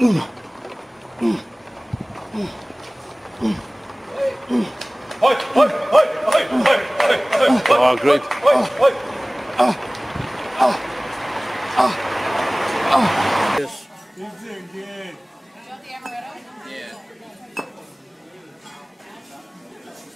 Oh, great.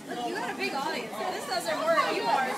Look, you got a big audience. This doesn't work, you are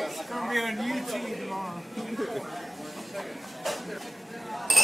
It's gonna be on YouTube tomorrow.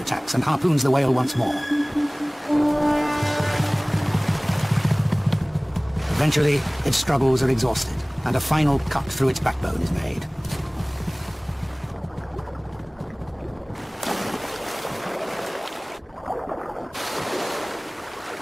attacks and harpoons the whale once more. Eventually, its struggles are exhausted, and a final cut through its backbone is made.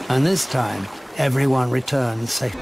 And this time, everyone returns safe.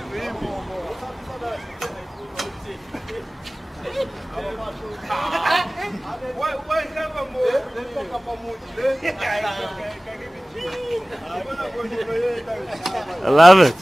I love it.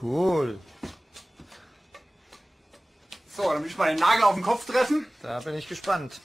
Cool. So, dann will ich mal den Nagel auf den Kopf treffen. Da bin ich gespannt.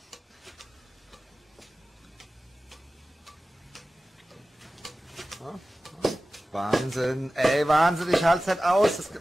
Wahnsinn. Ey, Wahnsinn, ich halte es nicht aus.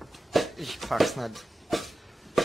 Ich pack's nicht.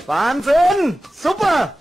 Wahnsinn! Super!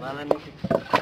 Malah nih.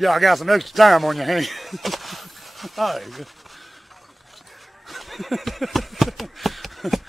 Hope y'all got some extra time on your hands. All right.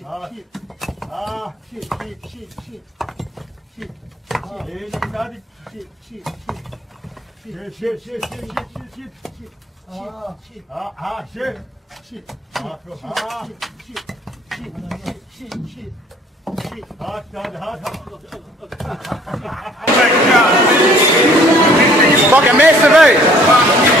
Fucking massive, eh?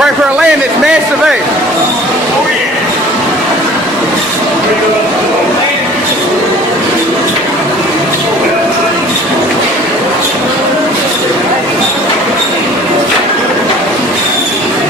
Right for a land that's massive, eh?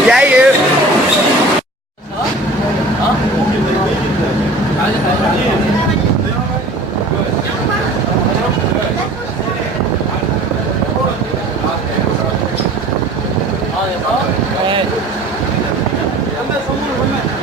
Yeah,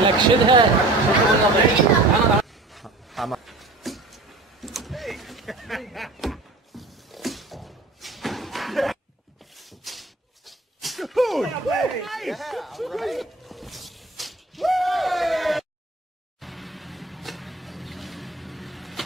you.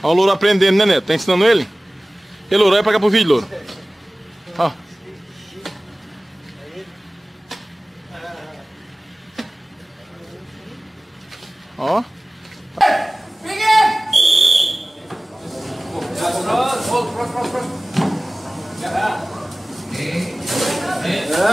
Olha o Louro aprendendo, né, Neto? Tá ensinando ele? E Louro, vai pra cá pro vídeo, Louro. Ó.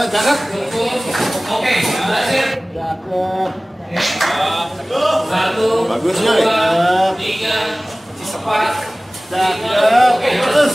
Cakep. Oke, berhasil. Cakep. Satu. Bagusnya ya. Tiga. Empat. Cakep. Oke, terus.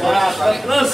terus terus.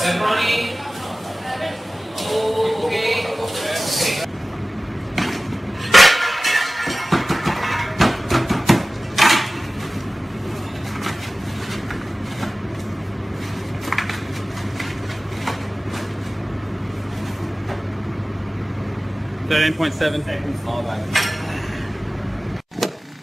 13.7.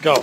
Go.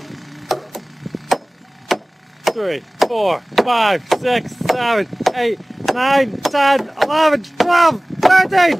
Three, four, five, six, seven, eight, nine, ten, eleven, twelve, thirteen,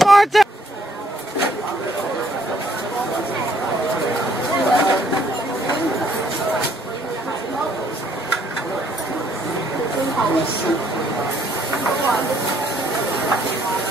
fourteen.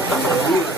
Thank you.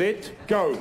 Set, go.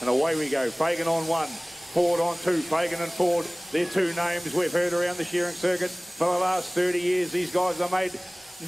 And away we go. Fagan on one. Forde on two. Fagan and Forde. They're two names we've heard around the shearing circuit for the last 30 years. These guys have made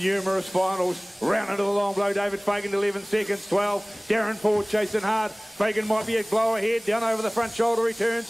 numerous finals. Round into the long blow. David Fagan 11 seconds. 12. Darin Forde chasing hard. Fagan might be a blow ahead. Down over the front shoulder returns.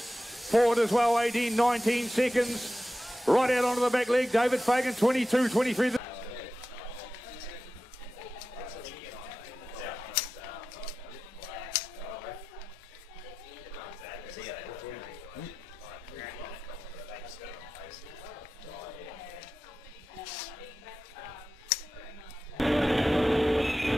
Forde as well. 18, 19 seconds. Right out onto the back leg. David Fagan 22, 23.